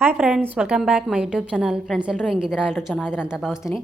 Hi friends welcome back my YouTube channel friends ಎಲ್ಲರೂ ಹೆಂಗಿದ್ದೀರಾ? ಎಲ್ಲರೂ ಚೆನ್ನಾಗಿದ್ದೀರಾ ಅಂತ ಭಾವಿಸ್ತೀನಿ.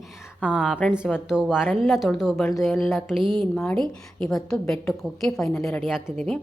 ಫ್ರೆಂಡ್ಸ್ ಇವತ್ತು ವಾರೆಲ್ಲ ತೊಳೆದು, ಬೆಳೆದು ಎಲ್ಲ ಕ್ಲೀನ್ ಮಾಡಿ ಇವತ್ತು ಬೆಟ್ಟಕ್ಕೆ ಹೋಗಿ ಫೈನಲಿ ರೆಡಿ ಆಗ್ತಿದ್ದೀವಿ.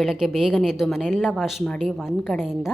ಬೆಳಗ್ಗೆ ಬೇಗನೆ ಎದ್ದು ಮನೆಯೆಲ್ಲ ವಾಶ್ ಮಾಡಿ ಒಂದು ಕಡೆಯಿಂದ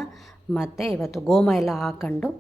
ಮತ್ತು ಇವತ್ತು ಗೋಮ ಎಲ್ಲ ಹಾಕ್ಕೊಂಡು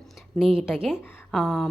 ನೀಟಾಗಿ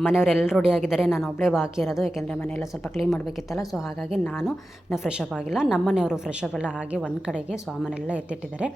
ಮನೆಯವರೆಲ್ಲರೂ ರೆಡಿ ಆಗಿದ್ದಾರೆ. ನಾನು ಒಬ್ಬಳೇ ಬಾಕಿ ಇರೋದು, ಯಾಕೆಂದರೆ ಮನೆಯೆಲ್ಲ ಸ್ವಲ್ಪ ಕ್ಲೀನ್ ಮಾಡಬೇಕಿತ್ತಲ್ಲ ಸೊ ಹಾಗಾಗಿ ನಾನು ಇನ್ನೂ ಫ್ರೆಶ್ ಅಪ್ ಆಗಿಲ್ಲ. ನಮ್ಮ ಮನೆಯವರು ಫ್ರೆಶ್ ಅಪ್ ಎಲ್ಲ ಆಗಿ ಒಂದು ಕಡೆಗೆ ಸ್ವಾಮನೆಲ್ಲ ಎತ್ತಿಟ್ಟಿದ್ದಾರೆ.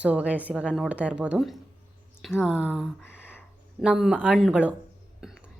ಸೊ ಗೈಸ್ ಇವಾಗ ನೋಡ್ತಾ ಇರ್ಬೋದು. ನಮ್ಮ ಹಣ್ಣುಗಳು.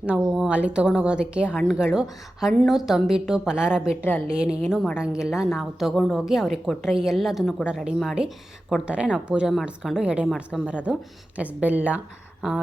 ನಾವು ಅಲ್ಲಿಗೆ ತೊಗೊಂಡೋಗೋದಕ್ಕೆ ಹಣ್ಣುಗಳು. ಹಣ್ಣು ತಂಬಿಟ್ಟು ಫಲಾರ ಬಿಟ್ಟರೆ ಅಲ್ಲೇನೇನು ಮಾಡೋಂಗಿಲ್ಲ. ನಾವು ತೊಗೊಂಡೋಗಿ ಅವ್ರಿಗೆ ಕೊಟ್ಟರೆ ಎಲ್ಲದನ್ನು ಕೂಡ ರೆಡಿ ಮಾಡಿ ಕೊಡ್ತಾರೆ. ನಾವು ಪೂಜೆ ಮಾಡಿಸ್ಕೊಂಡು ಎಡೆ ಮಾಡಿಸ್ಕೊಂಬರೋದು. ಎಸ್, ಬೆಲ್ಲ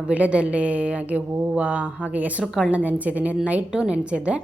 ವಿಳೆದೆಲೆ, ಹಾಗೆ ಹೂವು, ಹಾಗೆ ಹೆಸ್ರು ಕಾಳನ್ನ ನೆನೆಸಿದ್ದೀನಿ. ನೈಟು ನೆನೆಸಿದ್ದೆ.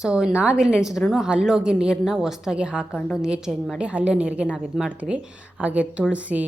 ಸೊ ನಾವಿಲ್ಲಿ ನೆನೆಸಿದ್ರು ಅಲ್ಲೋಗಿ ನೀರನ್ನ ಹೊಸ್ದಾಗಿ ಹಾಕ್ಕೊಂಡು ನೀರು ಚೇಂಜ್ ಮಾಡಿ ಅಲ್ಲೇ ನೀರಿಗೆ ನಾವು ಇದು ಮಾಡ್ತೀವಿ. ಹಾಗೆ ತುಳಸಿ,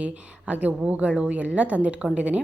ಹಾಗೆ ಹೂಗಳು ಎಲ್ಲ ತಂದಿಟ್ಕೊಂಡಿದ್ದೀನಿ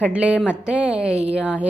ಕಡಲೆ ಮತ್ತು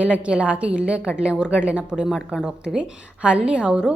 ಏಲಕ್ಕಿ ಎಲ್ಲ ಹಾಕಿ ಇಲ್ಲೇ ಕಡಲೆ ಹುರ್ಗಡ್ಲೆನ ಪುಡಿ ಮಾಡ್ಕೊಂಡು ಹೋಗ್ತೀವಿ. ಅಲ್ಲಿ ಅವರು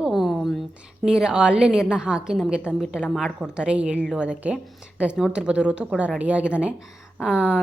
ನೀರು, ಅಲ್ಲೇ ನೀರನ್ನ ಹಾಕಿ ನಮಗೆ ತಂಬಿಟ್ಟೆಲ್ಲ ಮಾಡಿಕೊಡ್ತಾರೆ ಎಳ್ಳು ಅದಕ್ಕೆ. ಗೈಸ್ ನೋಡ್ತಿರ್ಬೋದು ಋತು ಕೂಡ ರೆಡಿಯಾಗಿದ್ದಾನೆ.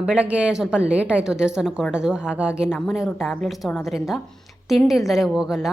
ಬೆಳಗ್ಗೆ ಸ್ವಲ್ಪ ಲೇಟ್ ಆಯಿತು ದೇವಸ್ಥಾನಕ್ಕೆ ಹೊರಡೋದು. ಹಾಗಾಗಿ ನಮ್ಮನೆಯವರು ಟ್ಯಾಬ್ಲೆಟ್ಸ್ ತೊಗೊಳೋದ್ರಿಂದ ತಿಂಡಿ ಇಲ್ದರೆ ಹೋಗಲ್ಲ.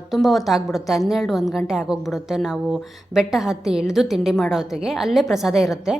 ತುಂಬ ಹೊತ್ತು ಆಗ್ಬಿಡುತ್ತೆ. ಹನ್ನೆರಡು, ಒಂದು ಗಂಟೆ ಆಗೋಗ್ಬಿಡುತ್ತೆ. ನಾವು ಬೆಟ್ಟ ಹತ್ತಿ ಇಳಿದು ತಿಂಡಿ ಮಾಡೋ ಹೊತ್ತಿಗೆ ಅಲ್ಲೇ ಪ್ರಸಾದ ಇರುತ್ತೆ.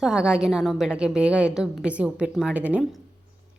ಸೊ, ಹಾಗಾಗಿ ನಾನು ಬೆಳಗ್ಗೆ ಬೇಗ ಎದ್ದು ಬಿಸಿ ಉಪ್ಪಿಟ್ಟು ಮಾಡಿದ್ದೀನಿ.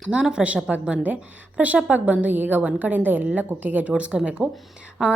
ನಾನು ಫ್ರೆಶ್ ಆಗಿ ಬಂದೆ. ಫ್ರೆಶ್ ಆಗಿ ಬಂದು ಈಗ ಒಂದು ಕಡೆಯಿಂದ ಎಲ್ಲ ಕುಕ್ಕಿಗೆ ಜೋಡಿಸ್ಕೊಬೇಕು.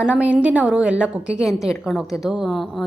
ನಮ್ಮ ಹಿಂದಿನವರು ಎಲ್ಲ ಕುಕ್ಕಿಗೆ ಅಂತ ಇಟ್ಕೊಂಡು ಹೋಗ್ತಿದ್ದು.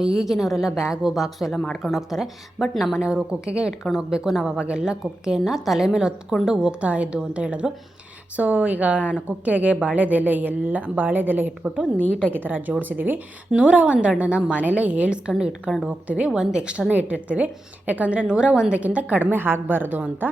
ಈಗಿನವರೆಲ್ಲ ಬ್ಯಾಗು ಬಾಕ್ಸು ಎಲ್ಲ ಮಾಡ್ಕೊಂಡು ಹೋಗ್ತಾರೆ. ಬಟ್ ನಮ್ಮ ಮನೆಯವರು ಕುಕ್ಕಿಗೆ ಇಟ್ಕೊಂಡು ಹೋಗಬೇಕು. ನಾವು ಅವಾಗೆಲ್ಲ ಕುಕ್ಕೆಯನ್ನು ತಲೆ ಮೇಲೆ ಹೊತ್ಕೊಂಡು ಹೋಗ್ತಾ ಇದ್ದು ಅಂತ ಹೇಳಿದ್ರು. ಸೊ ಈಗ ಕುಕ್ಕೆಗೆ ಬಾಳೆದೆಲೆ ಎಲ್ಲ, ಬಾಳೆದೆಲೆ ಇಟ್ಬಿಟ್ಟು ನೀಟಾಗಿ ಈ ಥರ ಜೋಡಿಸಿದ್ದೀವಿ ನೂರ ಒಂದು ಹಣ್ಣನ್ನು ಮನೇಲೇ ಏಳ್ಸ್ಕೊಂಡು ಇಟ್ಕೊಂಡು ಹೋಗ್ತೀವಿ. ಒಂದು ಎಕ್ಸ್ಟ್ರಾನೇ ಇಟ್ಟಿರ್ತೀವಿ. ಯಾಕಂದರೆ ನೂರ ಒಂದಕ್ಕಿಂತ ಕಡಿಮೆ ಆಗಬಾರ್ದು ಅಂತ.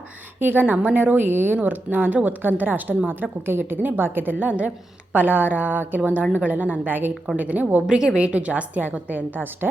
ಈಗ ನಮ್ಮನೆಯವರು ಏನು ಹೊರ್ ಅಂದರೆ ಒತ್ಕೊಂತಾರೆ ಅಷ್ಟನ್ನು ಮಾತ್ರ ಕುಕ್ಕೆಗೆ ಇಟ್ಟಿದ್ದೀನಿ. ಬಾಕಿದೆಲ್ಲ ಅಂದರೆ ಫಲಾರ, ಕೆಲವೊಂದು ಹಣ್ಣುಗಳೆಲ್ಲ ನಾನು ಬ್ಯಾಗೆ ಇಟ್ಕೊಂಡಿದ್ದೀನಿ. ಒಬ್ಬರಿಗೆ ವೆಯ್ಟು ಜಾಸ್ತಿ ಆಗುತ್ತೆ ಅಂತ ಅಷ್ಟೇ.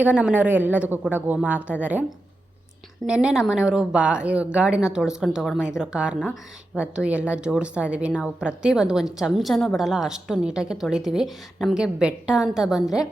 ಈಗ ನಮ್ಮನೆಯವರು ಎಲ್ಲದಕ್ಕೂ ಕೂಡ ಗೋಮ ಹಾಕ್ತಾಯಿದ್ದಾರೆ ನಿನ್ನೆ ನಮ್ಮ ಮನೆಯವರು ಬಾ ಗಾಡಿನ ತೊಳ್ಸ್ಕೊಂಡು ತೊಗೊಂಡು ಬಂದಿದ್ರು ಕಾರ್ನ. ಇವತ್ತು ಎಲ್ಲ ಜೋಡಿಸ್ತಾ ಇದ್ದೀವಿ ನಾವು ಪ್ರತಿ ಒಂದು ಚಮಚನೂ ಬಿಡಲ್ಲ, ಅಷ್ಟು ನೀಟಾಗಿ ತೊಳಿತೀವಿ. ನಮಗೆ ಬೆಟ್ಟ ಅಂತ ಬಂದರೆ,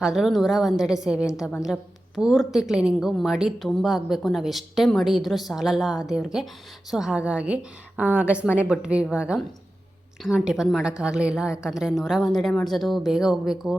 ಅದರಲ್ಲೂ ನೂರ ಒಂದೆಡೆ ಸೇವೆ ಅಂತ ಬಂದರೆ, ಪೂರ್ತಿ ಕ್ಲೀನಿಂಗು, ಮಡಿ ತುಂಬ ಆಗಬೇಕು. ನಾವು ಎಷ್ಟೇ ಮಡಿ ಇದ್ದರೂ ಸಾಲಲ್ಲ ಆ ದೇವ್ರಿಗೆ. ಸೊ ಹಾಗಾಗಿ ಅಗಸ್ ಮನೆ ಬಿಟ್ವಿ ಇವಾಗ. ಟಿಫನ್ ಮಾಡೋಕ್ಕಾಗಲಿಲ್ಲ ಯಾಕಂದರೆ ನೂರ ಒಂದೆಡೆ ಮಾಡಿಸೋದು, ಬೇಗ ಹೋಗಬೇಕು.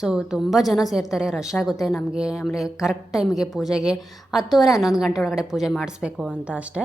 ಸೊ ತುಂಬ ಜನ ಸೇರ್ತಾರೆ ರಶ್ ಆಗುತ್ತೆ ನಮಗೆ. ಆಮೇಲೆ ಕರೆಕ್ಟ್ ಟೈಮಿಗೆ ಪೂಜೆಗೆ ಹತ್ತುವರೆ, ಹನ್ನೊಂದು ಗಂಟೆ ಒಳಗಡೆ ಪೂಜೆ ಮಾಡಿಸ್ಬೇಕು ಅಂತ ಅಷ್ಟೇ.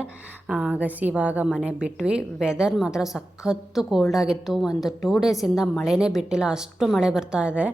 ಗಸಿ ಇವಾಗ ಮನೆ ಬಿಟ್ವಿ. ವೆದರ್ ಮಾತ್ರ ಸಖತ್ತು ಕೋಲ್ಡ್ ಆಗಿತ್ತು. ಒಂದು ಟೂ ಡೇಸಿಂದ ಮಳೆನೇ ಬಿಟ್ಟಿಲ್ಲ. ಅಷ್ಟು ಮಳೆ ಬರ್ತಾ ಇದೆ.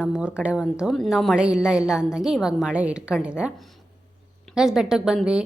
ನಮ್ಮ ನಮ್ಮೂರ ಕಡೆ ಅಂತೂ. ನಾವು ಮಳೆ ಇಲ್ಲ ಇಲ್ಲ ಅಂದಂಗೆ ಇವಾಗ ಮಳೆ ಇಟ್ಕೊಂಡಿದೆ. ಗಸ್ ಬೆಟ್ಟಕ್ಕೆ ಬಂದ್ವಿ.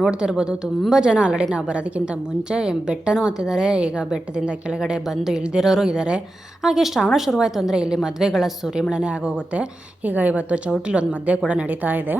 ನೋಡ್ತಿರ್ಬೋದು ತುಂಬ ಜನ ಆಲ್ರೆಡಿ ನಾವು ಬರೋದಕ್ಕಿಂತ ಮುಂಚೆ ಬೆಟ್ಟನೂ ಹತ್ತಿದ್ದಾರೆ. ಈಗ ಬೆಟ್ಟದಿಂದ ಕೆಳಗಡೆ ಬಂದು ಇಳ್ದಿರೋರು ಇದ್ದಾರೆ. ಹಾಗೆ ಶ್ರಾವಣ ಶುರುವಾಯಿತು ಅಂದರೆ ಇಲ್ಲಿ ಮದುವೆಗಳ ಸುರಿಮಳೆನೇ ಆಗೋಗುತ್ತೆ. ಈಗ ಇವತ್ತು ಚೌಟಿಲಿ ಒಂದು ಮದುವೆ ಕೂಡ ನಡೀತಾ ಇದೆ.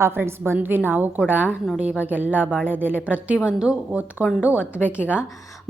ಆ ಫ್ರೆಂಡ್ಸ್ ಬಂದ್ವಿ ನಾವು ಕೂಡ. ನೋಡಿ ಇವಾಗೆಲ್ಲ ಬಾಳೆದೆಲೆ ಪ್ರತಿಯೊಂದು ಒತ್ಕೊಂಡು ಒತ್ತಬೇಕೀಗ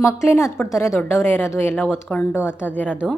ಮಕ್ಕಳೇನೆ ಹತ್ಬಿಡ್ತಾರೆ ದೊಡ್ಡವರೇ ಇರೋದು, ಎಲ್ಲ ಒತ್ಕೊಂಡು ಹತ್ತೋದಿರೋದು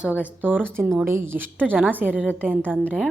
ಸೊ ತೋರಿಸ್ತೀನಿ ನೋಡಿ ಎಷ್ಟು ಜನ ಸೇರಿರುತ್ತೆ ಅಂತಂದರೆ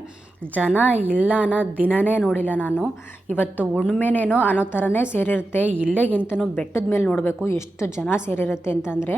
ಜನ ಇಲ್ಲ ಅನ್ನೋ ದಿನನೇ ನೋಡಿಲ್ಲ ನಾನು. ಇವತ್ತು ಹುಣ್ಮೆನೇನೋ ಅನ್ನೋ ಥರನೇ ಸೇರಿರುತ್ತೆ, ಇಲ್ಲೇಗಿಂತನೂ ಬೆಟ್ಟದ ಮೇಲೆ ನೋಡಬೇಕು ಎಷ್ಟು ಜನ ಸೇರಿರುತ್ತೆ ಅಂತಂದರೆ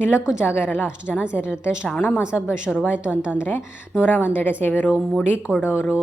ನಿಲ್ಲಕ್ಕೂ ಜಾಗ ಇರಲ್ಲ, ಅಷ್ಟು ಜನ ಸೇರಿರುತ್ತೆ. ಶ್ರಾವಣ ಮಾಸ ಬ ಶುರುವಾಯಿತು ಅಂತಂದರೆ ನೂರ ಒಂದೆಡೆ ಸೇವೆರು, ಮುಡಿ ಕೊಡೋರು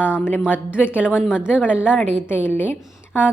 ಆಮೇಲೆ ಮದುವೆ, ಕೆಲವೊಂದು ಮದುವೆಗಳೆಲ್ಲ ನಡೆಯುತ್ತೆ ಇಲ್ಲಿ.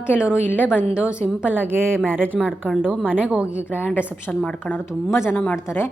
ಕೆಲವರು ಇಲ್ಲೇ ಬಂದು ಸಿಂಪಲ್ಲಾಗಿ ಮ್ಯಾರೇಜ್ ಮಾಡ್ಕೊಂಡು ಮನೆಗೆ ಹೋಗಿ ಗ್ರ್ಯಾಂಡ್ ರಿಸೆಪ್ಷನ್ ಮಾಡ್ಕೊಳೋರು ತುಂಬ ಜನ ಮಾಡ್ತಾರೆ.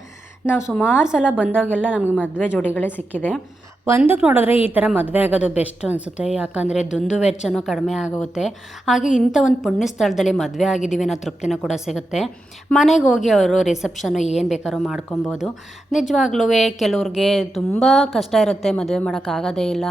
ನಾವು ಸುಮಾರು ಸಲ ಬಂದಾಗೆಲ್ಲ ನಮಗೆ ಮದುವೆ ಜೋಡಿಗಳೇ ಸಿಕ್ಕಿದೆ. ಒಂದಕ್ಕೆ ನೋಡಿದ್ರೆ ಈ ಥರ ಮದುವೆ ಆಗೋದು ಬೆಸ್ಟ್ ಅನಿಸುತ್ತೆ. ಯಾಕಂದರೆ ದುಂದು ವೆಚ್ಚನೂ ಕಡಿಮೆ ಆಗುತ್ತೆ. ಹಾಗೆ ಇಂಥ ಒಂದು ಪುಣ್ಯ ಸ್ಥಳದಲ್ಲಿ ಮದುವೆ ಆಗಿದ್ದೀವಿ ಅನ್ನೋ ತೃಪ್ತಿನೂ ಕೂಡ ಸಿಗುತ್ತೆ. ಮನೆಗೆ ಹೋಗಿ ಅವರು ರಿಸೆಪ್ಷನ್ನು ಏನು ಬೇಕಾದ್ರೂ ಮಾಡ್ಕೊಬೋದು. ನಿಜವಾಗ್ಲೂ ಕೆಲವ್ರಿಗೆ ತುಂಬ ಕಷ್ಟ ಇರುತ್ತೆ ಮದುವೆ ಮಾಡೋಕ್ಕಾಗೋದೇ ಇಲ್ಲ.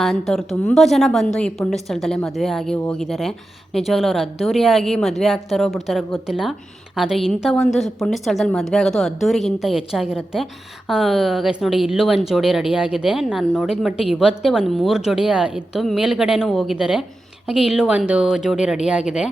ಅಂಥವ್ರು ತುಂಬ ಜನ ಬಂದು ಈ ಪುಣ್ಯ ಸ್ಥಳದಲ್ಲೇ ಮದುವೆ ಆಗಿ ಹೋಗಿದ್ದಾರೆ. ನಿಜವಾಗ್ಲೂ ಅವ್ರು ಅದ್ದೂರಿಯಾಗಿ ಮದುವೆ ಆಗ್ತಾರೋ ಬಿಡ್ತಾರೋ ಗೊತ್ತಿಲ್ಲ. ಆದರೆ ಇಂಥ ಒಂದು ಪುಣ್ಯ ಸ್ಥಳದಲ್ಲಿ ಮದುವೆ ಆಗೋದು ಅದ್ದೂರಿಗಿಂತ ಹೆಚ್ಚಾಗಿರುತ್ತೆ. ಗೈಸ್ ನೋಡಿ, ಇಲ್ಲೂ ಒಂದು ಜೋಡಿ ರೆಡಿಯಾಗಿದೆ ನಾನು ನೋಡಿದ ಮಟ್ಟಿಗೆ ಇವತ್ತೇ ಒಂದು ಮೂರು ಜೋಡಿ ಇತ್ತು. ಮೇಲ್ಗಡೆನೂ ಹೋಗಿದ್ದಾರೆ. ಹಾಗೆ ಇಲ್ಲೂ ಒಂದು ಜೋಡಿ ರೆಡಿಯಾಗಿದೆ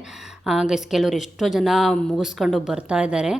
ಹಾಗೆ ಕೆಲವರು ಎಷ್ಟೋ ಜನ ಮುಗಿಸ್ಕೊಂಡು ಬರ್ತಾ ಇದ್ದಾರೆ.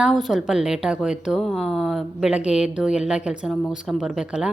ನಾವು ಸ್ವಲ್ಪ ಲೇಟಾಗಿ ಹೋಯಿತು ಬೆಳಗ್ಗೆ ಎದ್ದು ಎಲ್ಲ ಕೆಲಸನೂ ಮುಗಿಸ್ಕೊಂಡು ಬರಬೇಕಲ್ಲ?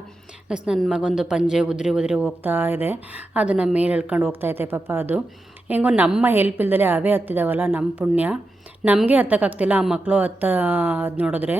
ಬಸ್ ನನ್ನ ಮಗೊಂದು ಪಂಜೆ ಉದ್ರಿ ಉದ್ರಿ ಹೋಗ್ತಾ ಇದೆ. ಅದನ್ನು ಮೇಲೆ ಎಳ್ಕೊಂಡು ಹೋಗ್ತಾ ಇದೆ ಪಾಪ ಅದು. ಹೆಂಗೋ ನಮ್ಮ ಹೆಲ್ಪ್ ಇಲ್ದಲೆ ಅವೇ ಹತ್ತಿದಾವಲ್ಲ ನಮ್ಮ ಪುಣ್ಯ. ನಮಗೆ ಹತ್ತಕ್ಕಾಗ್ತಿಲ್ಲ, ಆ ಮಕ್ಕಳು ಹತ್ತ ಅದು ನೋಡಿದ್ರೆ.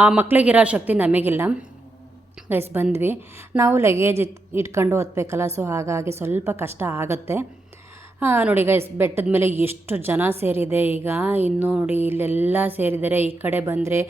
ಆ ಮಕ್ಕಳಿಗಿರೋ ಶಕ್ತಿ ನಮಗಿಲ್ಲ. ಗೈಸ್ ಬಂದ್ವಿ. ನಾವು ಲಗೇಜ್ ಇಟ್, ಇಟ್ಕೊಂಡು ಹೊತ್ಬೇಕಲ್ಲ ಸೊ ಹಾಗಾಗಿ ಸ್ವಲ್ಪ ಕಷ್ಟ ಆಗುತ್ತೆ. ನೋಡಿ ಗೈಸ್ ಬೆಟ್ಟದ ಮೇಲೆ ಎಷ್ಟು ಜನ ಸೇರಿದೆ ಈಗ. ಇನ್ನು ನೋಡಿ ಇಲ್ಲೆಲ್ಲ ಸೇರಿದ್ದಾರೆ ಈ ಕಡೆ ಬಂದರೆ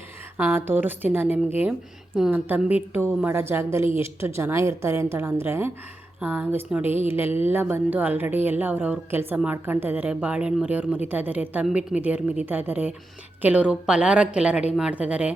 ತೋರಿಸ್ತೀನಿ ನಾನು ನಿಮಗೆ. ತಂಬಿಟ್ಟು ಮಾಡೋ ಜಾಗದಲ್ಲಿ ಎಷ್ಟು ಜನ ಇರ್ತಾರೆ ಅಂತೇಳಂದರೆ ಗೈಸ್ ನೋಡಿ ಇಲ್ಲೆಲ್ಲ ಬಂದು ಆಲ್ರೆಡಿ ಎಲ್ಲ ಅವ್ರವ್ರ ಕೆಲಸ ಮಾಡ್ಕೊಳ್ತಾ ಇದ್ದಾರೆ ಬಾಳೆಹಣ್ಣು ಮುರಿಯೋರು ಮುರಿತಾ ಇದ್ದಾರೆ ತಂಬಿಟ್ಟು ಮಿದಿಯವ್ರು ಮಿದಿತಾ ಇದ್ದಾರೆ ಕೆಲವರು ಪಲಾರಕ್ಕೆಲ್ಲ ರೆಡಿ ಮಾಡ್ತಾ ಇದ್ದಾರೆ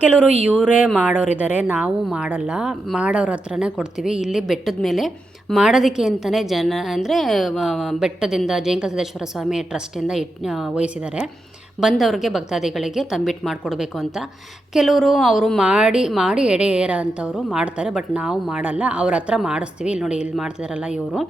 ಕೆಲವರು ಇವರೇ ಮಾಡೋರಿದ್ದಾರೆ ನಾವು ಮಾಡಲ್ಲ. ಮಾಡೋರ ಹತ್ರನೇ ಕೊಡ್ತೀವಿ. ಇಲ್ಲಿ ಬೆಟ್ಟದ ಮೇಲೆ ಮಾಡೋದಕ್ಕೆ ಅಂತಲೇ ಜನ ಅಂದರೆ ಬೆಟ್ಟದಿಂದ ಜಯಂಕಸಿದ್ದೇಶ್ವರ ಸ್ವಾಮಿ ಟ್ರಸ್ಟಿಂದ ಇಟ್ ವಹಿಸಿದ್ದಾರೆ ಬಂದವ್ರಿಗೆ ಭಕ್ತಾದಿಗಳಿಗೆ ತಂಬಿಟ್ಟು ಮಾಡಿಕೊಡ್ಬೇಕು ಅಂತ. ಕೆಲವರು ಅವರು ಮಾಡಿ ಮಾಡಿ ಎಡೆ ಏರ ಅಂತವರು ಮಾಡ್ತಾರೆ, ಬಟ್ ನಾವು ಮಾಡಲ್ಲ. ಅವ್ರ ಹತ್ರ ಮಾಡಿಸ್ತೀವಿ. ಇಲ್ಲಿ ನೋಡಿ, ಇಲ್ಲಿ ಮಾಡ್ತಿದಾರಲ್ಲ ಇವರು.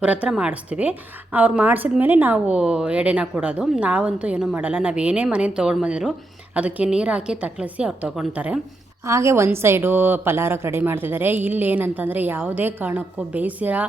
ಇವ್ರ ಹತ್ರ ಮಾಡಿಸ್ತೀವಿ. ಅವ್ರು ಮಾಡಿಸಿದ ಮೇಲೆ ನಾವು ಎಡೆನ ಕೊಡೋದು. ನಾವಂತೂ ಏನೂ ಮಾಡಲ್ಲ. ನಾವು ಏನೇ ಮನೇಲಿ ತೊಗೊಂಡು ಬಂದಿದ್ರು ಅದಕ್ಕೆ ನೀರು ಹಾಕಿ ತಕ್ಕಳಿಸಿ ಅವ್ರು ತೊಗೊಳ್ತಾರೆ. ಹಾಗೆ ಒಂದು ಸೈಡು ಪಲಾರಕ್ಕೆ ರೆಡಿ ಮಾಡ್ತಿದ್ದಾರೆ. ಇಲ್ಲಿ ಏನಂತಂದರೆ ಯಾವುದೇ ಕಾರಣಕ್ಕೂ ಬೇಯಿಸಿರೋ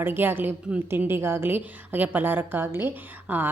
ಅಡುಗೆ ಆಗಲಿ ತಿಂಡಿಗಾಗಲಿ, ಹಾಗೆ ಪಲಾರಕ್ಕಾಗಲಿ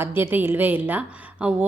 ಆದ್ಯತೆ ಇಲ್ಲವೇ ಇಲ್ಲ.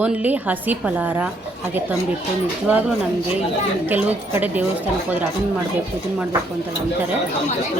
ಓನ್ಲಿ ಹಸಿ ಪಲಾರ ಹಾಗೆ ತಂಬಿಟ್ಟು ನಿಜವಾಗ್ಲೂ ನಮಗೆ ಕೆಲವು ಕಡೆ ದೇವಸ್ಥಾನಕ್ಕೆ ಹೋದರೆ ಅದನ್ನು ಮಾಡಬೇಕು, ಇದನ್ನು ಮಾಡಬೇಕು ಅಂತ ಅಂತಾರೆ.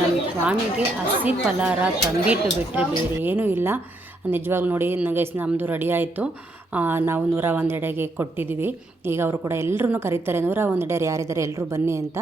ನಮ್ಮ ಸ್ವಾಮಿಗೆ ಹಸಿ ಪಲಾರ ತಂಬಿಟ್ಟು ಬಿಟ್ಟರೆ ಬೇರೆ ಏನೂ ಇಲ್ಲ. ನಿಜವಾಗ್ಲೂ ನೋಡಿ ನನಗೆ ನಮ್ಮದು ರೆಡಿ ಆಯಿತು. ನಾವು ನೂರ ಒಂದೆಡೆಗೆ ಕೊಟ್ಟಿದ್ದೀವಿ ಈಗ ಅವರು ಕೂಡ ಎಲ್ಲರೂ ಕರೀತಾರೆ ನೂರ ಒಂದೆಡೆಯರು ಯಾರಿದ್ದಾರೆ ಎಲ್ಲರೂ ಬನ್ನಿ ಅಂತ.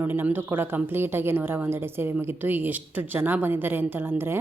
ನೋಡಿ ನಮ್ಮದು ಕೂಡ ಕಂಪ್ಲೀಟಾಗಿ ನೂರ ಒಂದೆಡೆ ಸೇವೆ ಮುಗೀತು. ಎಷ್ಟು ಜನ ಬಂದಿದ್ದಾರೆ ಅಂತಂದರೆ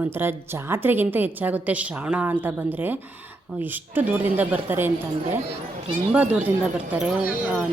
ಒಂಥರ ಜಾತ್ರೆಗಿಂತ ಹೆಚ್ಚಾಗುತ್ತೆ ಶ್ರಾವಣ ಅಂತ ಬಂದರೆ. ಎಷ್ಟು ದೂರದಿಂದ ಬರ್ತಾರೆ ಅಂತಂದರೆ ತುಂಬ ದೂರದಿಂದ ಬರ್ತಾರೆ.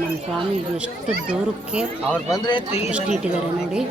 ನಮ್ಮ ಸ್ವಾಮಿ ಎಷ್ಟು ದೂರಕ್ಕೆ ಅವ್ರು ಬಂದ್ರೆ ಎಷ್ಟು ಇಟ್ಟಿದ್ದಾರೆ ನೋಡಿ.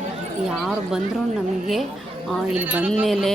ಯಾರು ಬಂದರೂ ನಮಗೆ ಇಲ್ಲಿ ಬಂದಮೇಲೆ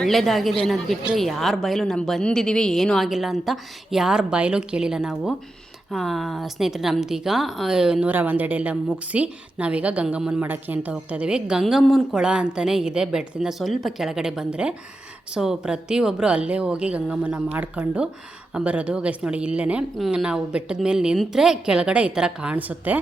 ಒಳ್ಳೆಯದಾಗಿದೆ ಅನ್ನೋದು ಬಿಟ್ಟರೆ ಯಾರ ಬಾಯಲು ನಮ್ಮ ಬಂದಿದ್ದೀವಿ ಏನೂ ಆಗಿಲ್ಲ ಅಂತ ಯಾರ ಬಾಯಲು ಕೇಳಿಲ್ಲ ನಾವು. ಸ್ನೇಹಿತರೆ, ನಮ್ದೀಗ ನೂರ ಒಂದೆಡೆ ಎಲ್ಲ ಮುಗಿಸಿ ನಾವೀಗ ಗಂಗಮ್ಮನ ಮಾಡೋಕ್ಕೆ ಅಂತ ಹೋಗ್ತಾ ಇದ್ದೀವಿ. ಗಂಗಮ್ಮನ ಕೊಳ ಅಂತಲೇ ಇದೆ, ಬೆಟ್ಟದಿಂದ ಸ್ವಲ್ಪ ಕೆಳಗಡೆ ಬಂದರೆ. ಸೊ ಪ್ರತಿಯೊಬ್ಬರು ಅಲ್ಲೇ ಹೋಗಿ ಗಂಗಮ್ಮನ ಮಾಡ್ಕೊಂಡು ಬರೋದು. ಗೈಸ್ ನೋಡಿ ಇಲ್ಲೇ ನಾವು ಬೆಟ್ಟದ ಮೇಲೆ ನಿಂತರೆ ಕೆಳಗಡೆ ಈ ಥರ ಕಾಣಿಸುತ್ತೆ.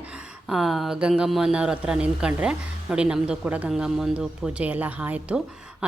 ಗಂಗಮ್ಮನವ್ರ ಹತ್ರ ನಿಂತ್ಕೊಂಡ್ರೆ ನೋಡಿ ನಮ್ಮದು ಕೂಡ ಗಂಗಮ್ಮಂದು ಪೂಜೆ ಎಲ್ಲ ಆಯಿತು.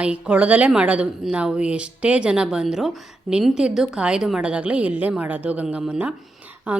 ಈ ಕೊಳದಲ್ಲೇ ಮಾಡೋದು. ನಾವು ಎಷ್ಟೇ ಜನ ಬಂದರೂ ನಿಂತಿದ್ದು ಕಾಯ್ದು ಮಾಡೋದಾಗಲೇ ಇಲ್ಲೇ ಮಾಡೋದು ಗಂಗಮ್ಮನ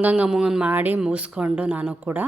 ಗಂಗಮ್ಮನ ಮಾಡಿ ಮುಗಿಸ್ಕೊಂಡು ನಾನು ಕೂಡ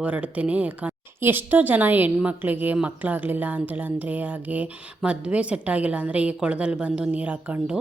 ಹೊರಡ್ತೀನಿ. ಯಾಕಂದ್ರೆ ಎಷ್ಟೋ ಜನ ಹೆಣ್ಮಕ್ಳಿಗೆ ಮಕ್ಕಳಾಗಲಿಲ್ಲ ಅಂತೇಳಂದರೆ ಹಾಗೆ ಮದುವೆ ಸೆಟ್ ಆಗಿಲ್ಲ ಅಂದರೆ ಈ ಕೊಳದಲ್ಲಿ ಬಂದು ನೀರು ಹಾಕ್ಕೊಂಡು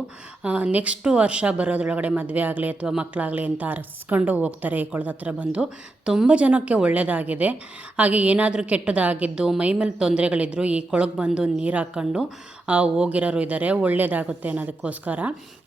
ನೆಕ್ಸ್ಟ್ ವರ್ಷ ಬರೋದ್ರೊಳಗಡೆ ಮದುವೆ ಆಗಲಿ ಅಥವಾ ಮಕ್ಕಳಾಗಲಿ ಅಂತ ಅರಸ್ಕೊಂಡು ಹೋಗ್ತಾರೆ ಈ ಕೊಳದ ಹತ್ರ ಬಂದು. ತುಂಬ ಜನಕ್ಕೆ ಒಳ್ಳೆಯದಾಗಿದೆ ಹಾಗೆ ಏನಾದರೂ ಕೆಟ್ಟದಾಗಿದ್ದು, ಮೈ ಮೇಲೆ ತೊಂದರೆಗಳಿದ್ರು ಈ ಕೊಳಗೆ ಬಂದು ನೀರು ಹಾಕ್ಕೊಂಡು ಹೋಗಿರೋರು ಇದ್ದಾರೆ ಒಳ್ಳೆಯದಾಗುತ್ತೆ ಅನ್ನೋದಕ್ಕೋಸ್ಕರ.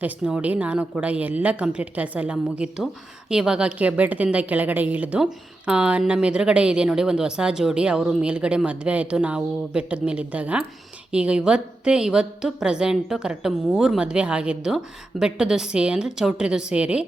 ಎಸ್ ನೋಡಿ, ನಾನು ಕೂಡ ಎಲ್ಲ ಕಂಪ್ಲೀಟ್ ಕೆಲಸ ಎಲ್ಲ ಮುಗೀತು. ಇವಾಗ ಕೆ, ಬೆಟ್ಟದಿಂದ ಕೆಳಗಡೆ ಇಳಿದು ನಮ್ಮ ಎದುರುಗಡೆ ಇದೆ ನೋಡಿ ಒಂದು ಹೊಸ ಜೋಡಿ ಅವರು ಮೇಲ್ಗಡೆ ಮದುವೆ ಆಯಿತು, ನಾವು ಬೆಟ್ಟದ ಮೇಲಿದ್ದಾಗ. ಈಗ ಇವತ್ತೇ, ಇವತ್ತು ಪ್ರೆಸೆಂಟು ಕರೆಕ್ಟ್ ಮೂರು ಮದುವೆ ಆಗಿದ್ದು ಬೆಟ್ಟದ ಸೇ, ಅಂದರೆ ಚೌಟ್ರಿದು ಸೇರಿ.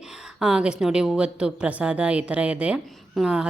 ಗೆಸ್ ನೋಡಿ ಇವತ್ತು ಪ್ರಸಾದ ಈ ಥರ ಇದೆ.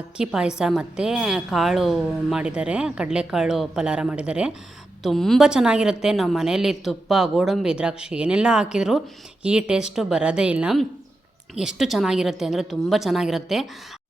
ಅಕ್ಕಿ ಪಾಯಸ ಮತ್ತು ಕಾಳು ಮಾಡಿದ್ದಾರೆ, ಕಡಲೆಕಾಳು ಪಲಾರ ಮಾಡಿದ್ದಾರೆ. ತುಂಬ ಚೆನ್ನಾಗಿರುತ್ತೆ. ನಮ್ಮ ಮನೆಯಲ್ಲಿ ತುಪ್ಪ, ಗೋಡಂಬಿ, ದ್ರಾಕ್ಷಿ ಏನೆಲ್ಲ ಹಾಕಿದರೂ, ಈ ಟೇಸ್ಟು ಬರೋದೇ ಇಲ್ಲ. ಎಷ್ಟು ಚೆನ್ನಾಗಿರುತ್ತೆ ಅಂದರೆ ತುಂಬ ಚೆನ್ನಾಗಿರುತ್ತೆ.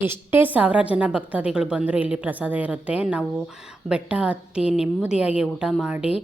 ಎಷ್ಟೇ ಸಾವಿರ ಜನ ಭಕ್ತಾದಿಗಳು ಬಂದರೂ ಇಲ್ಲಿ ಪ್ರಸಾದ ಇರುತ್ತೆ. ನಾವು ಬೆಟ್ಟ ಹತ್ತಿ ನೆಮ್ಮದಿಯಾಗಿ ಊಟ ಮಾಡಿ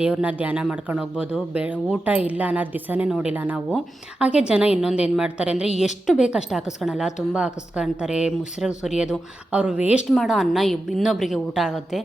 ದೇವ್ರನ್ನ ಧ್ಯಾನ ಮಾಡ್ಕೊಂಡು ಹೋಗ್ಬೋದು. ಬೆ, ಊಟ ಇಲ್ಲ ಅನ್ನೋ ದಿಸನೇ ನೋಡಿಲ್ಲ ನಾವು. ಹಾಗೆ ಜನ ಇನ್ನೊಂದು ಏನು ಮಾಡ್ತಾರೆ ಅಂದರೆ ಎಷ್ಟು ಬೇಕು ಅಷ್ಟು ಹಾಕಿಸ್ಕೊಳಲ್ಲ. ತುಂಬ ಹಾಕಿಸ್ಕೊಳ್ತಾರೆ ಮುಸ್ರಿಗೆ ಸುರಿಯೋದು. ಅವರು ವೇಸ್ಟ್ ಮಾಡೋ ಅನ್ನ ಇನ್ನೊಬ್ಬರಿಗೆ ಊಟ ಆಗುತ್ತೆ.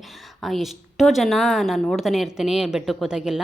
ಎಷ್ಟೋ ಜನ ನಾನು ನೋಡ್ತಾನೆ ಇರ್ತೀನಿ ಬೆಟ್ಟಕ್ಕೆ ಹೋದಾಗೆಲ್ಲ.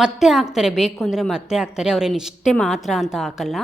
ಮತ್ತೆ ಹಾಕ್ತಾರೆ, ಬೇಕು ಅಂದರೆ ಮತ್ತೆ ಹಾಕ್ತಾರೆ, ಅವ್ರೇನು ಇಷ್ಟೇ ಮಾತ್ರ ಅಂತ ಹಾಕಲ್ಲ.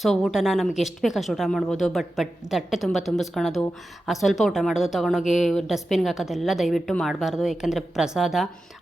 ಸೊ ಊಟನ ನಮಗೆ ಎಷ್ಟು ಬೇಕಷ್ಟು ಊಟ ಮಾಡ್ಬೋದು. ಬಟ್ ಬಟ್ ತಟ್ಟೆ ತುಂಬ ತುಂಬಿಸ್ಕೊಳೋದು, ಆ ಸ್ವಲ್ಪ ಊಟ ಮಾಡೋದು, ತೊಗೊಂಡೋಗಿ ಡಸ್ಟ್ಬಿನ್ಗೆ ಹಾಕೋದೆಲ್ಲ ದಯವಿಟ್ಟು ಮಾಡಬಾರ್ದು. ಏಕೆಂದರೆ ಪ್ರಸಾದ,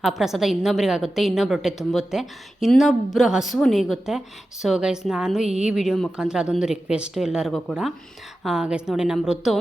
ಆ ಪ್ರಸಾದ ಇನ್ನೊಬ್ರಿಗೆ ಆಗುತ್ತೆ ಇನ್ನೊಬ್ರು ಹೊಟ್ಟೆ ತುಂಬುತ್ತೆ ಇನ್ನೊಬ್ಬರು ಹಸುವು ನೀಗುತ್ತೆ. ಸೊ ಗೈಸ್ ನಾನು ಈ ವಿಡಿಯೋ ಮುಖಾಂತರ ಅದೊಂದು ರಿಕ್ವೆಸ್ಟು ಎಲ್ಲರಿಗೂ ಕೂಡ. ಗೈಸ್ ನೋಡಿ ನಮ್ಮ ವೃತ್ತು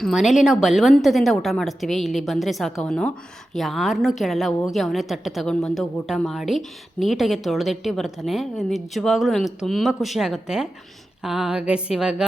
ಮನೇಲಿ ನಾವು ಬಲವಂತದಿಂದ ಊಟ ಮಾಡಿಸ್ತೀವಿ, ಇಲ್ಲಿ ಬಂದರೆ ಸಾಕು ಅವನು ಯಾರನ್ನೂ ಕೇಳಲ್ಲ, ಹೋಗಿ ಅವನೇ ತಟ್ಟೆ ತಗೊಂಡು ಬಂದು ಊಟ ಮಾಡಿ ನೀಟಾಗಿ ತೊಳೆದಿಟ್ಟು ಬರ್ತಾನೆ. ನಿಜವಾಗ್ಲೂ ನನಗೆ ತುಂಬ ಖುಷಿ ಆಗುತ್ತೆ. ಗೈಸ್ ಇವಾಗ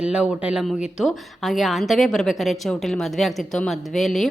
ಎಲ್ಲ ಊಟ ಎಲ್ಲ ಮುಗೀತು. ಹಾಗೆ ಅಂಥವೇ ಬರ್ಬೇಕಾದ್ರೆ ಚೌಟಿಲಿ ಮದುವೆ ಆಗ್ತಿತ್ತು. ಮದುವೆಯಲ್ಲಿ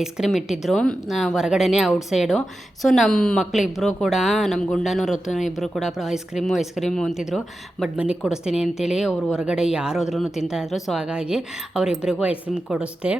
ಐಸ್ ಕ್ರೀಮ್ ಇಟ್ಟಿದ್ರು ಆ, ಹೊರಗಡೆನೇ ಔಟ್ ಸೈಡು ಸೊ ನಮ್ಮ ಮಕ್ಕಳಿಬ್ಬರು ಕೂಡ ನಮ್ಮ ಗುಂಡನೂ ರೊತ್ತು ಇಬ್ಬರು ಕೂಡ ಐಸ್ ಕ್ರೀಮು ಐಸ್ ಕ್ರೀಮು ಅಂತಿದ್ರು. ಬಟ್ ಬನ್ನಿ ಕೊಡಿಸ್ತೀನಿ ಅಂತೇಳಿ ಅವರು ಹೊರಗಡೆ ಯಾರಾದ್ರೂ ತಿಂತಾಯಿದ್ರು ಸೊ ಹಾಗಾಗಿ ಅವರಿಬ್ಬರಿಗೂ ಐಸ್ ಕ್ರೀಮ್ ಕೊಡಿಸ್ದೆ.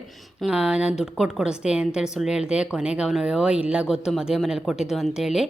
ನಾನು ದುಡ್ಡು ಕೊಟ್ಟು ಕೊಡಿಸ್ದೆ ಅಂತೇಳಿ ಸುಳ್ಳು ಹೇಳಿದೆ. ಕೊನೆಗೆ ಅವನು ಇಲ್ಲ ಗೊತ್ತು ಮದುವೆ ಮನೇಲಿ ಕೊಟ್ಟಿದ್ದು ಅಂತೇಳಿ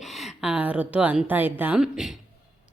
ರೊತ್ತು ಅಂತ ಇದ್ದ.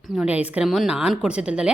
ನೋಡಿ ಐಸ್ ಕ್ರೀಮು ನಾನು ಕೊಡಿಸಿದ್ದಲ್ದಲೇ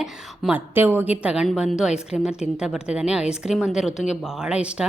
ಮತ್ತೆ ಹೋಗಿ ತಗೊಂಡು ಬಂದು ಐಸ್ ಕ್ರೀಮ್ನ ತಿಂತಾ ಬರ್ತಿದ್ದಾನೆ. ಐಸ್ ಕ್ರೀಮ್ ಅಂದರೆ ಋತುಂಗೆ ಭಾಳ ಇಷ್ಟ.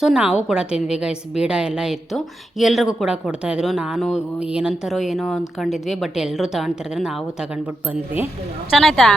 ಸೊ ನಾವು ಕೂಡ ತಿಂದ್ವಿ ಗೈಸ್ ಬೀಡ ಎಲ್ಲ ಇತ್ತು. ಎಲ್ರಿಗೂ ಕೂಡ ಕೊಡ್ತಾಯಿದ್ರು ನಾನು ಏನಂತಾರೋ ಏನೋ ಅಂದ್ಕೊಂಡಿದ್ವಿ ಬಟ್ ಎಲ್ಲರೂ ತಗೊಳ್ತಿರಿದ್ರೆ ನಾವು ತಗೊಂಡ್ಬಿಟ್ಟು ಬಂದ್ವಿ. ಚೆನ್ನಾಯ್ತಾ?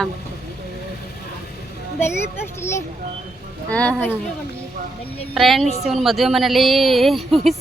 ಫ್ರೆಂಡ್ಸ್ ಇವನು ಮದುವೆ ಮನೇಲಿ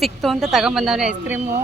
ಸಿಕ್ತು ಅಂತ ತಗೊಂಬಂದವನೆ ಐಸ್ ಕ್ರೀಮು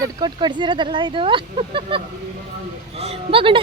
ದುಡ್ಡು ಕೊಟ್ಟು ಕೊಡಿಸಿರೋದಲ್ಲ ಇದು. ಬಾ ಗುಂಡ.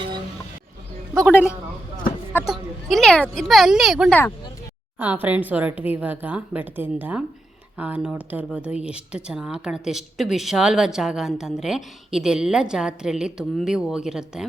ಇಲ್ಲಿ. ಅಲ್ಲಿ ಗುಂಡ. ಫ್ರೆಂಡ್ಸ್ ಹೊರಟ್ವಿ ಇವಾಗ ಬೆಟ್ಟದಿಂದ. ನೋಡ್ತಾ ಇರ್ಬೋದು ಎಷ್ಟು ಚೆನ್ನಾಗಿ ಕಾಣುತ್ತೆ, ಎಷ್ಟು ವಿಶಾಲವಾದ ಜಾಗ ಅಂತಂದರೆ ಇದೆಲ್ಲ ಜಾತ್ರೆಯಲ್ಲಿ ತುಂಬಿ ಹೋಗಿರುತ್ತೆ.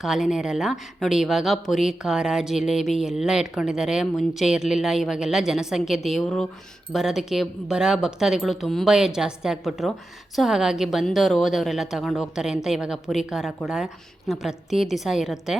ಖಾಲಿನೇ ಇರಲ್ಲ. ನೋಡಿ, ಇವಾಗ ಪುರಿ, ಖಾರ, ಜಿಲೇಬಿ ಎಲ್ಲ ಇಟ್ಕೊಂಡಿದ್ದಾರೆ. ಮುಂಚೆ ಇರಲಿಲ್ಲ, ಇವಾಗೆಲ್ಲ ಜನಸಂಖ್ಯೆ ದೇವರು ಬರೋದಕ್ಕೆ, ಬರೋ ಭಕ್ತಾದಿಗಳು ತುಂಬ ಜಾಸ್ತಿ ಆಗಿಬಿಟ್ರು. ಸೊ, ಹಾಗಾಗಿ ಬಂದವರು ಹೋದವರೆಲ್ಲ ತಗೊಂಡು ಹೋಗ್ತಾರೆ ಅಂತ ಇವಾಗ ಪುರಿ, ಖಾರ ಕೂಡ ಪ್ರತಿ ದಿವಸ ಇರುತ್ತೆ.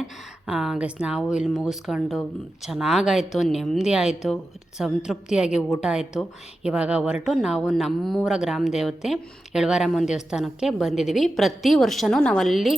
ಗಸ್ ನಾವು ಇಲ್ಲಿ ಮುಗಿಸ್ಕೊಂಡು ಚೆನ್ನಾಗಾಯಿತು, ನೆಮ್ಮದಿ ಆಯಿತು, ಸಂತೃಪ್ತಿಯಾಗಿ ಊಟ ಆಯಿತು. ಇವಾಗ ಹೊರಟು ನಾವು ನಮ್ಮೂರ ಗ್ರಾಮ ದೇವತೆ ಎಳವಾರಮ್ಮನ ದೇವಸ್ಥಾನಕ್ಕೆ ಬಂದಿದ್ದೀವಿ. ಪ್ರತಿ ವರ್ಷವೂ ನಾವಲ್ಲಿ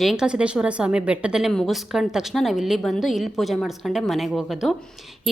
ಜಯಂಕಾಲ ಸಿದ್ದೇಶ್ವರ ಸ್ವಾಮಿ ಬೆಟ್ಟದಲ್ಲೇ ಮುಗಿಸ್ಕೊಂಡ ತಕ್ಷಣ ನಾವು ಇಲ್ಲಿ ಬಂದು ಇಲ್ಲಿ ಪೂಜೆ ಮಾಡಿಸ್ಕೊಂಡೆ ಮನೆಗೆ ಹೋಗೋದು.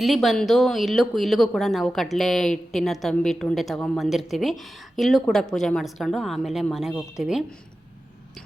ಇಲ್ಲಿ ಬಂದು ಇಲ್ಲೂ ಇಲ್ಲಿಗೂ ಕೂಡ ನಾವು ಕಡಲೆ ಹಿಟ್ಟಿನ ತಂಬಿಟ್ಟು ಉಂಡೆ ತೊಗೊಂಬಂದಿರ್ತೀವಿ ಇಲ್ಲೂ ಕೂಡ ಪೂಜೆ ಮಾಡಿಸ್ಕೊಂಡು ಆಮೇಲೆ ಮನೆಗೆ ಹೋಗ್ತೀವಿ.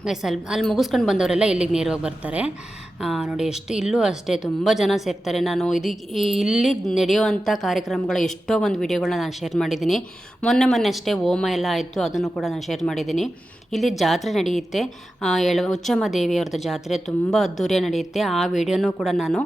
ಗೈಸ್ ಅಲ್ಲಿ ಅಲ್ಲಿ ಮುಗಿಸ್ಕೊಂಡು ಬಂದವರೆಲ್ಲ ಇಲ್ಲಿಗೆ ನೇರವಾಗಿ ಬರ್ತಾರೆ. ನೋಡಿ, ಎಷ್ಟು ಇಲ್ಲೂ ಅಷ್ಟೇ ತುಂಬ ಜನ ಸೇರ್ತಾರೆ. ನಾನು ಇದು ಇಲ್ಲಿ ನಡೆಯುವಂಥ ಕಾರ್ಯಕ್ರಮಗಳ ಎಷ್ಟೋ ಒಂದು ವೀಡಿಯೋಗಳನ್ನ ನಾನು ಶೇರ್ ಮಾಡಿದ್ದೀನಿ. ಮೊನ್ನೆ ಮೊನ್ನೆ ಅಷ್ಟೇ ಹೋಮ ಎಲ್ಲ ಆಯಿತು, ಅದನ್ನು ಕೂಡ ನಾನು ಶೇರ್ ಮಾಡಿದ್ದೀನಿ. ಇಲ್ಲಿ ಜಾತ್ರೆ ನಡೆಯುತ್ತೆ. ಎಳ, ಉಚ್ಚಮ್ಮ ದೇವಿಯವ್ರದ್ದು ಜಾತ್ರೆ ತುಂಬ ಅದ್ದೂರಿಯ ನಡೆಯುತ್ತೆ. ಆ ವಿಡಿಯೋನೂ ಕೂಡ ನಾನು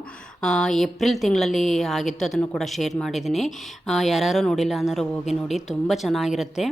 ಏಪ್ರಿಲ್ ತಿಂಗಳಲ್ಲಿ ಆಗಿತ್ತು, ಅದನ್ನು ಕೂಡ ಶೇರ್ ಮಾಡಿದ್ದೀನಿ. ಯಾರು ನೋಡಿಲ್ಲ ಅನ್ನೋರು ಹೋಗಿ ನೋಡಿ, ತುಂಬ ಚೆನ್ನಾಗಿರುತ್ತೆ.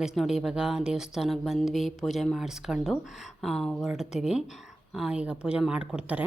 ಗೈಸ್ ನೋಡಿ, ಇವಾಗ ದೇವಸ್ಥಾನಕ್ಕೆ ಬಂದ್ವಿ, ಪೂಜೆ ಮಾಡಿಸ್ಕೊಂಡು ಹೊರಡ್ತೀವಿ. ಈಗ ಪೂಜೆ ಮಾಡಿಕೊಡ್ತಾರೆ.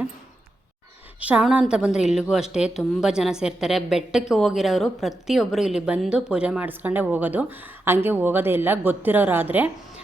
ಶ್ರಾವಣ ಅಂತ ಬಂದರೆ ಇಲ್ಲಿಗೂ ಅಷ್ಟೇ, ತುಂಬ ಜನ ಸೇರ್ತಾರೆ. ಬೆಟ್ಟಕ್ಕೆ ಹೋಗಿರೋರು ಪ್ರತಿಯೊಬ್ಬರು ಇಲ್ಲಿ ಬಂದು ಪೂಜೆ ಮಾಡಿಸ್ಕೊಂಡೇ ಹೋಗೋದು. ಹಂಗೆ ಹೋಗೋದೇ ಇಲ್ಲ, ಗೊತ್ತಿರೋರಾದರೆ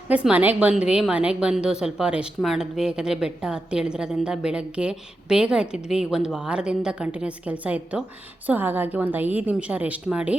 ಗೈಸ್ ಮನೆಗೆ ಬಂದ್ವಿ, ಮನೆಗೆ ಬಂದು ಸ್ವಲ್ಪ ರೆಸ್ಟ್ ಮಾಡಿದ್ವಿ. ಯಾಕಂದರೆ ಬೆಟ್ಟ ಹತ್ತಿ ಇಳಿದಿರೋದ್ರಿಂದ ಬೆಳಗ್ಗೆ ಬೇಗ ಎತ್ತಿದ್ವಿ ಒಂದು ವಾರದಿಂದ ಕಂಟಿನ್ಯೂಸ್ ಕೆಲಸ ಇತ್ತು. ಸೊ ಹಾಗಾಗಿ ಒಂದು ಐದು ನಿಮಿಷ ರೆಸ್ಟ್ ಮಾಡಿ.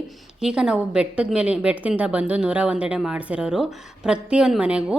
ಈಗ ನಾವು ಬೆಟ್ಟದ ಮೇಲೆ, ಬೆಟ್ಟದಿಂದ ಬಂದು ನೂರ ಒಂದೆಡೆ ಮಾಡಿಸಿರೋರು, ಪ್ರತಿಯೊಂದು ಮನೆಗೂ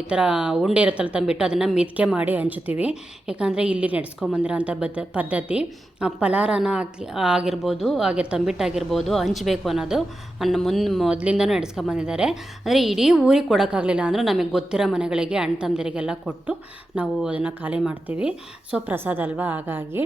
ಈ ಥರ ಉಂಡೆ ಇರುತ್ತಲ್ಲ ತಂಬಿಟ್ಟು ಅದನ್ನು ಮಿತ್ಕೆ ಮಾಡಿ ಹಂಚುತ್ತೀವಿ. ಯಾಕಂದರೆ ಇಲ್ಲಿ ನಡೆಸ್ಕೊಂಬಂದಿರೋಂಥ ಬದ್ಧ ಪದ್ಧತಿ. ಪಲಾರನ ಆಗಿರ್ಬೋದು, ಹಾಗೆ ತಂಬಿಟ್ಟಾಗಿರ್ಬೋದು, ಹಂಚಬೇಕು ಅನ್ನೋದು ಅನ್ನ ಮುಂದೆ ಮೊದಲಿಂದನೂ ನಡೆಸ್ಕೊಂಬಂದಿದ್ದಾರೆ ಅಂದರೆ ಇಡೀ ಊರಿಗೆ ಕೊಡೋಕ್ಕಾಗಲಿಲ್ಲ. ಅಂದರೂ ನಮಗೆ ಗೊತ್ತಿರೋ ಮನೆಗಳಿಗೆ ಅಣ್ಣ ತಮ್ಮದಿರಿಗೆಲ್ಲ ಕೊಟ್ಟು ನಾವು ಅದನ್ನು ಖಾಲಿ ಮಾಡ್ತೀವಿ. ಸೊ ಪ್ರಸಾದ ಅಲ್ವಾ? ಹಾಗಾಗಿ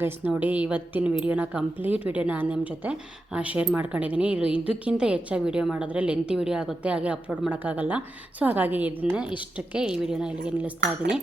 ಗೈಸ್ ನೋಡಿ, ಇವತ್ತಿನ ವಿಡಿಯೋನ ಕಂಪ್ಲೀಟ್ ವೀಡಿಯೋ ನಾನು ನಿಮ್ಮ ಜೊತೆ ಶೇರ್ ಮಾಡ್ಕೊಂಡಿದ್ದೀನಿ ಇದು ಇದಕ್ಕಿಂತ ಹೆಚ್ಚಾಗಿ ವಿಡಿಯೋ ಮಾಡಿದ್ರೆ ಲೆಂತಿ ವಿಡಿಯೋ ಆಗುತ್ತೆ, ಹಾಗೆ ಅಪ್ಲೋಡ್ ಮಾಡೋಕ್ಕಾಗಲ್ಲ. ಸೊ ಹಾಗಾಗಿ ಇದನ್ನು ಇಷ್ಟಕ್ಕೆ ಈ ವಿಡಿಯೋನ ಇಲ್ಲಿಗೆ ನಿಲ್ಲಿಸ್ತಾ ಇದ್ದೀನಿ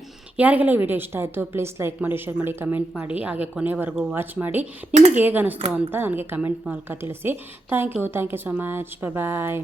ಯಾರಿಗೆಲ್ಲ ಈ ವಿಡಿಯೋ ಇಷ್ಟ ಆಯಿತು ಪ್ಲೀಸ್ ಲೈಕ್ ಮಾಡಿ ಶೇರ್ ಮಾಡಿ ಕಮೆಂಟ್ ಮಾಡಿ, ಹಾಗೆ ಕೊನೆವರೆಗೂ ವಾಚ್ ಮಾಡಿ. ನಿಮಗೆ ಹೇಗೆ ಅನ್ನಿಸ್ತು ಅಂತ ನನಗೆ ಕಮೆಂಟ್ ಮೂಲಕ ತಿಳಿಸಿ. Thank you thank you so much bye